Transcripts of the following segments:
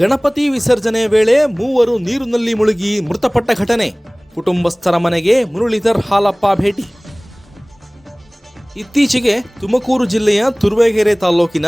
ಗಣಪತಿ ವಿಸರ್ಜನೆ ವೇಳೆ ಮೂವರು ನೀರಿನಲ್ಲಿ ಮುಳುಗಿ ಮೃತಪಟ್ಟ ಘಟನೆ. ಕುಟುಂಬಸ್ಥರ ಮನೆಗೆ ಮುರಳೀಧರ್ ಹಾಲಪ್ಪ ಭೇಟಿ. ಇತ್ತೀಚೆಗೆ ತುಮಕೂರು ಜಿಲ್ಲೆಯ ತುರುವೇಗೆರೆ ತಾಲೂಕಿನ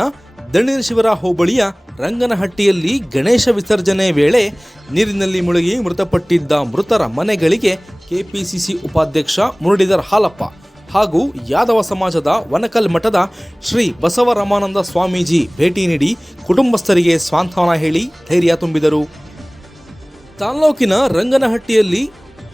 ದಣಿಶಿವರ ಹೋಬಳಿಯ ರಂಗನಹಟ್ಟಿಯಲ್ಲಿ ಗಣೇಶ ವಿಸರ್ಜನೆ ವೇಳೆ ನೀರಿನಲ್ಲಿ ಮುಳುಗಿ ಮೃತಪಟ್ಟಿದ್ದ ಮೃತರ ಮನೆಗಳಿಗೆ ಕೆಪಿಸಿಸಿ ಉಪಾಧ್ಯಕ್ಷ ಮುರುಳೀಧರ್ ಹಾಲಪ್ಪ ಹಾಗೂ ಯಾದವ ಸಮಾಜದ ವನಕಲ್ ಮಠದ ಶ್ರೀ ಬಸವರಾಮಾನಂದ ಸ್ವಾಮೀಜಿ ಭೇಟಿ ನೀಡಿ ಕುಟುಂಬಸ್ಥರಿಗೆ ಸಾಂತ್ವನ ಹೇಳಿ ಧೈರ್ಯ ತುಂಬಿದರು. ತಾಲ್ಲೂಕಿನ ರಂಗನಹಟ್ಟಿಯಲ್ಲಿ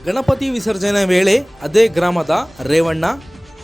ಗಣಪತಿ ವಿಸರ್ಜನೆ ವೇಳೆ ಅದೇ ಗ್ರಾಮದ ರೇವಣ್ಣ,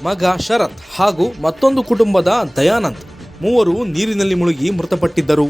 ಮಗ ಶರತ್ ಹಾಗೂ ಮತ್ತೊಂದು ಕುಟುಂಬದ ದಯಾನಂದ್ ಮೂವರು ನೀರಿನಲ್ಲಿ ಮುಳುಗಿ ಮೃತಪಟ್ಟಿದ್ದರು.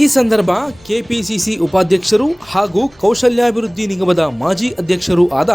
ಈ ಸಂದರ್ಭ ಕೆಪಿಸಿಸಿ ಉಪಾಧ್ಯಕ್ಷರು ಹಾಗೂ ಕೌಶಲ್ಯಾಭಿವೃದ್ಧಿ ನಿಗಮದ ಮಾಜಿ ಅಧ್ಯಕ್ಷರೂ ಆದ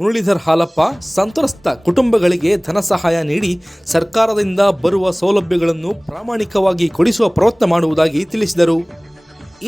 ಮುರಳೀಧರ್ ಹಾಲಪ್ಪ ಸಂತ್ರಸ್ತ ಕುಟುಂಬಗಳಿಗೆ ಧನ ಸಹಾಯ ನೀಡಿ ಸರ್ಕಾರದಿಂದ ಬರುವ ಸೌಲಭ್ಯಗಳನ್ನು ಪ್ರಾಮಾಣಿಕವಾಗಿ ಕೊಡಿಸುವ ಪ್ರಯತ್ನ ಮಾಡುವುದಾಗಿ ತಿಳಿಸಿದರು.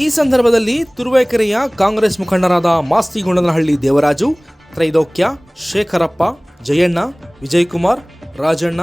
ಈ ಸಂದರ್ಭದಲ್ಲಿ ತುರುವೇಕೆರೆಯ ಕಾಂಗ್ರೆಸ್ ಮುಖಂಡರಾದ ಮಾಸ್ತಿಗೊಂಡನಹಳ್ಳಿ ದೇವರಾಜು ತ್ರೈದೋಕ್ಯ ಶೇಖರಪ್ಪ, ಜಯಣ್ಣ, ವಿಜಯಕುಮಾರ್, ರಾಜಣ್ಣ,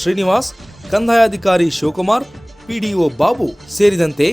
ಶ್ರೀನಿವಾಸ್, ಕಂದಾಯಾಧಿಕಾರಿ ಶಿವಕುಮಾರ್, ಪಿಡಿಒ ಬಾಬು ಸೇರಿದಂತೆ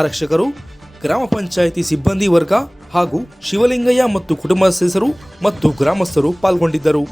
ಆರಕ್ಷಕರು, ಗ್ರಾಮ ಪಂಚಾಯಿತಿ ಸಿಬ್ಬಂದಿ ವರ್ಗ ಹಾಗೂ ಶಿವಲಿಂಗಯ್ಯ ಮತ್ತು ಕುಟುಂಬ ಸದಸ್ಯರು ಮತ್ತು ಗ್ರಾಮಸ್ಥರು ಪಾಲ್ಗೊಂಡಿದ್ದರು.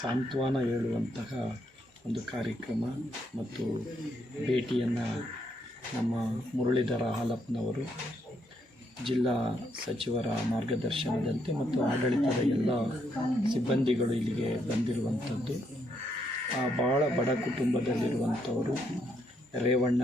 ಸಾಂತ್ವನ ಹೇಳುವಂತಹ ಒಂದು ಕಾರ್ಯಕ್ರಮ ಮತ್ತು ಭೇಟಿಯನ್ನು ನಮ್ಮ ಮುರಳೀಧರ ಹಾಲಪ್ಪನವರು, ಜಿಲ್ಲಾ ಸಚಿವರ ಮಾರ್ಗದರ್ಶನದಂತೆ ಮತ್ತು ಆಡಳಿತದ ಎಲ್ಲ ಸಿಬ್ಬಂದಿಗಳು ಇಲ್ಲಿಗೆ ಬಂದಿರುವಂಥದ್ದು. ಆ ಭಾಳ ಬಡ ಕುಟುಂಬದಲ್ಲಿರುವಂಥವರು ರೇವಣ್ಣ,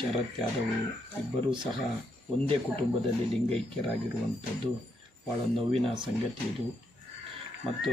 ಶರತ್ ಯಾದವ್ ಇಬ್ಬರೂ ಸಹ ಒಂದೇ ಕುಟುಂಬದಲ್ಲಿ ಲಿಂಗೈಕ್ಯರಾಗಿರುವಂಥದ್ದು ಭಾಳ ನೋವಿನ ಸಂಗತಿ ಇದು. ಮತ್ತು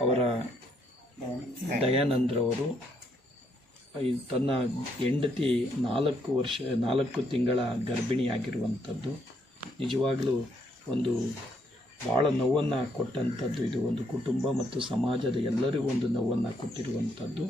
ಅವರ ದಯಾನಂದ್ರವರು ತನ್ನ ಹೆಂಡತಿ ನಾಲ್ಕು ವರ್ಷ, ನಾಲ್ಕು ತಿಂಗಳ ಗರ್ಭಿಣಿಯಾಗಿರುವಂಥದ್ದು. ನಿಜವಾಗಲೂ ಒಂದು ಭಾಳ ನೋವನ್ನು ಕೊಟ್ಟಂಥದ್ದು ಇದು ಒಂದು ಕುಟುಂಬ ಮತ್ತು ಸಮಾಜದ ಎಲ್ಲರಿಗೂ ಒಂದು ನೋವನ್ನು ಕೊಟ್ಟಿರುವಂಥದ್ದು.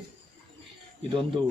ಇದೊಂದು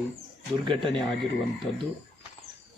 ದುರ್ಘಟನೆ ಆಗಿರುವಂಥದ್ದು.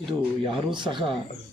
ಇದು ಯಾರೂ ಸಹ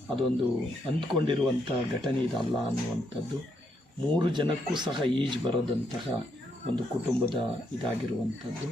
ಅದೊಂದು ಅಂದ್ಕೊಂಡಿರುವಂಥ ಘಟನೆ ಇದಲ್ಲ ಅನ್ನುವಂಥದ್ದು. ಮೂರು ಜನಕ್ಕೂ ಸಹ ಈಜು ಬರದಂತಹ ಒಂದು ಕುಟುಂಬದ ಇದಾಗಿರುವಂಥದ್ದು.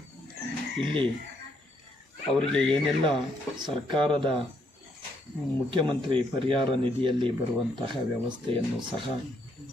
ಇಲ್ಲಿ ಅವರಿಗೆ ಏನೆಲ್ಲ ಸರ್ಕಾರದ ಮುಖ್ಯಮಂತ್ರಿ ಪರಿಹಾರ ನಿಧಿಯಲ್ಲಿ ಬರುವಂತಹ ವ್ಯವಸ್ಥೆಯನ್ನು ಸಹ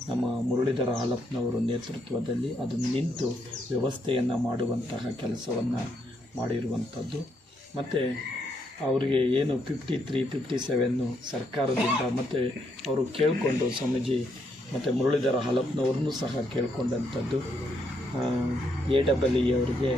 ನಮ್ಮ ಮುರಳೀಧರ ಹಾಲಪ್ಪನವರು ನೇತೃತ್ವದಲ್ಲಿ ಅದನ್ನು ನಿಂತು ವ್ಯವಸ್ಥೆಯನ್ನು ಮಾಡುವಂತಹ ಕೆಲಸವನ್ನು ಮಾಡಿರುವಂಥದ್ದು. ಮತ್ತು ಅವರಿಗೆ ಏನು ಫಿಫ್ಟಿ ತ್ರೀ ಫಿಫ್ಟಿ ಸೆವೆನ್ನು ಸರ್ಕಾರದಿಂದ ಮತ್ತು ಅವರು ಕೇಳಿಕೊಂಡು ಸ್ವಾಮೀಜಿ, ಮತ್ತು ಮುರಳೀಧರ ಹಾಲಪ್ಪನವ್ರನ್ನೂ ಸಹ ಕೇಳ್ಕೊಂಡಂಥದ್ದು. ಎ ಡಬಲ್ ಇ ಅವರಿಗೆ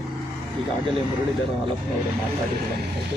ಈಗಾಗಲೇ ಮುರಳೀಧರ ಹಾಲಪ್ಪನವರು ಮಾತಾಡಿರುವಂಥದ್ದು.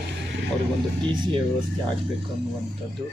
ಅವ್ರಿಗೊಂದು ಟಿ ಸಿ ವ್ಯವಸ್ಥೆ ಆಗಬೇಕು ಅನ್ನುವಂಥದ್ದು.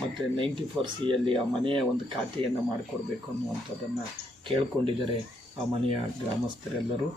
ಮತ್ತು ನೈಂಟಿ ಫೋರ್ ಸಿಯಲ್ಲಿ ಆ ಮನೆಯ ಒಂದು ಖಾತೆಯನ್ನು ಮಾಡಿಕೊಡ್ಬೇಕು ಅನ್ನುವಂಥದ್ದನ್ನು ಕೇಳ್ಕೊಂಡಿದ್ದಾರೆ ಆ ಮನೆಯ ಗ್ರಾಮಸ್ಥರೆಲ್ಲರೂ.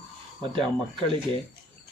ಮತ್ತು ಆ ಮಕ್ಕಳಿಗೆ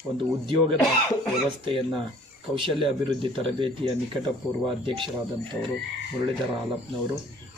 ಒಂದು ಉದ್ಯೋಗದ ವ್ಯವಸ್ಥೆಯನ್ನು ಕೌಶಲ್ಯ ಅಭಿವೃದ್ಧಿ ತರಬೇತಿಯ ನಿಕಟಪೂರ್ವ ಅಧ್ಯಕ್ಷರಾದಂಥವರು ಮುರಳೀಧರ ಹಾಲಪ್ಪನವರು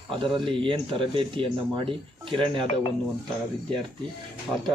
ಅದರಲ್ಲಿ ಏನು ತರಬೇತಿಯನ್ನು ಮಾಡಿ ಕಿರಣ್ ಯಾದವ್ ಅನ್ನುವಂಥ ವಿದ್ಯಾರ್ಥಿ ಆತ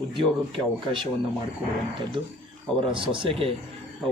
ಉದ್ಯೋಗಕ್ಕೆ ಅವಕಾಶವನ್ನು ಮಾಡಿಕೊಡುವಂಥದ್ದು. ಅವರ ಸೊಸೆಗೆ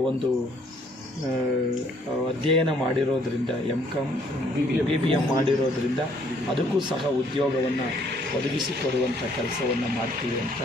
ಒಂದು ಅಧ್ಯಯನ ಮಾಡಿರೋದ್ರಿಂದ M com B B M ಮಾಡಿರೋದ್ರಿಂದ ಅದಕ್ಕೂ ಸಹ ಉದ್ಯೋಗವನ್ನು ಒದಗಿಸಿಕೊಡುವಂಥ ಕೆಲಸವನ್ನು ಮಾಡ್ತೀವಿ ಅಂತ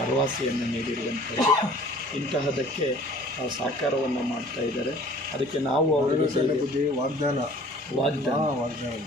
ಭರವಸೆಯನ್ನು ನೀಡಿರುವಂಥದ್ದು ಇಂತಹದಕ್ಕೆ ಸಹಕಾರವನ್ನು ಮಾಡ್ತಾ ಇದ್ದಾರೆ. ಅದಕ್ಕೆ ನಾವು ಅವರಿಗೆ ವಾಗ್ದಾನ. ವಾಗ್ದಾನ.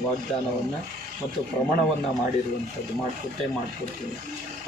ವಾಗ್ದಾನವನ್ನು ಮತ್ತು ಪ್ರಮಾಣವನ್ನು ಮಾಡಿರುವಂಥದ್ದು, ಮಾಡಿಕೊಟ್ಟೆ ಮಾಡಿಕೊಡ್ತೀನಿ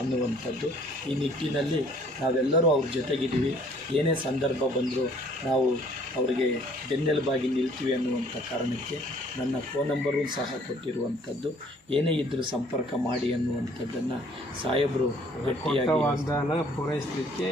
ಅನ್ನುವಂಥದ್ದು ಈ ನಿಟ್ಟಿನಲ್ಲಿ ನಾವೆಲ್ಲರೂ ಅವ್ರ ಜೊತೆಗಿದ್ದೀವಿ. ಏನೇ ಸಂದರ್ಭ ಬಂದರೂ ನಾವು ಅವರಿಗೆ ಬೆನ್ನೆಲುಬಾಗಿ ನಿಲ್ತೀವಿ ಅನ್ನುವಂಥ ಕಾರಣಕ್ಕೆ ನನ್ನ ಫೋನ್ ನಂಬರು ಸಹ ಕೊಟ್ಟಿರುವಂಥದ್ದು. ಏನೇ ಇದ್ದರೂ ಸಂಪರ್ಕ ಮಾಡಿ ಅನ್ನುವಂಥದ್ದನ್ನು ಸಾಹೇಬರು ಗಟ್ಟಿಯಾಗಿ ಪೂರೈಸಲಿಕ್ಕೆ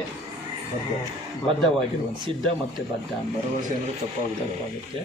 ಬದ್ಧವಾಗಿರುವಂಥ ಸಿದ್ಧ ಮತ್ತು ಬದ್ಧ ಅಂತ. ಭರವಸೆ ಅಂದರೆ ತಪ್ಪಾಗುತ್ತೆ. ತಪ್ಪಾಗುತ್ತೆ.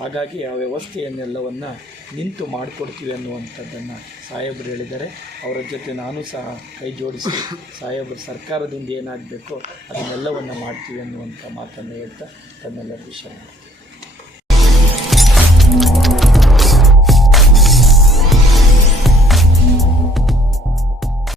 ಹಾಗಾಗಿ ಆ ವ್ಯವಸ್ಥೆಯನ್ನೆಲ್ಲವನ್ನು ನಿಂತು ಮಾಡಿಕೊಡ್ತೀವಿ ಅನ್ನುವಂಥದ್ದನ್ನು ಸಾಹೇಬರು ಹೇಳಿದ್ದಾರೆ. ಅವರ ಜೊತೆ ನಾನು ಸಹ ಕೈ ಜೋಡಿಸಿ ಸಾಹೇಬರು ಸರ್ಕಾರದಿಂದ ಏನಾಗಬೇಕೋ ಅದನ್ನೆಲ್ಲವನ್ನು ಮಾಡ್ತೀವಿ ಅನ್ನುವಂಥ ಮಾತನ್ನು ಹೇಳ್ತಾ ತಮ್ಮೆಲ್ಲರಿಗೂ ಶರಣ